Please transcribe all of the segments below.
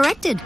corrected.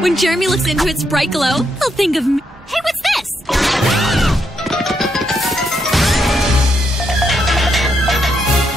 When Jeremy looks into its bright glow, he'll think of me. Hey, what's this?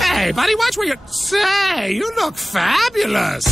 Hey, buddy, watch where you. Say, you look fabulous.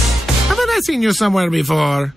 Haven't I seen you somewhere before?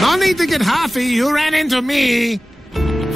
No need to get huffy. You ran into me.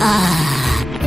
Uh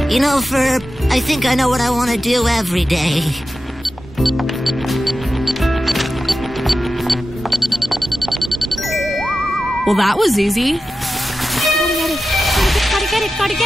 you know, Ferb, I think I know what I want to do every day.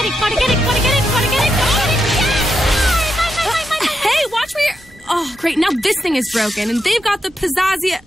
It, gotta get it. Hey, watch you're. Oh, great. Now this thing is broken, and they've got the pizzazzy.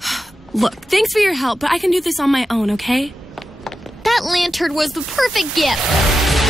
Look, thanks for your help, but I can do this on my own, okay? That lantern was the perfect gift.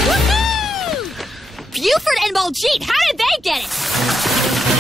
Woohoo! Buford and Baljeet, how did they get it?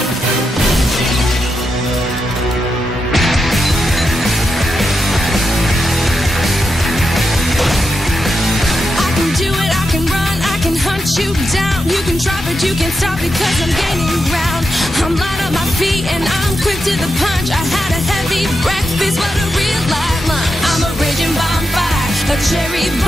You down. You can try, but you can't stop because I'm gaining ground. I'm light on my feet and I'm quick to the punch. I had a heavy breakfast, but a real light lunch. I'm a raging bonfire, a cherry bomb.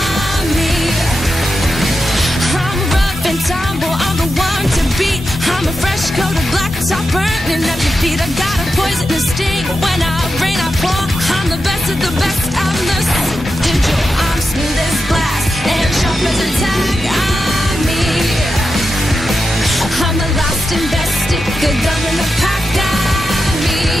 A gun in the pack. I'm me.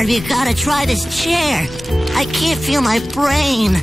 Ferb, you gotta try this chair. I can't feel my brain.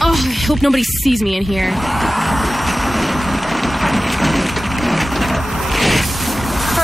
Oh, I hope nobody sees me in here.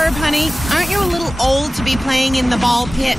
Ferb, honey, aren't you a little old to be playing in the ball pit?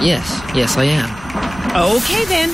Yes, yes, I am. Okay, then.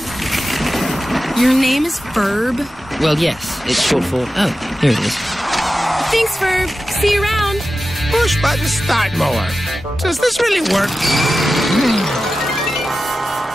Your name is Ferb. Well, yes, it's short for. Oh, here it is. Thanks, Ferb. See you around. Push button start mower. Does this really work?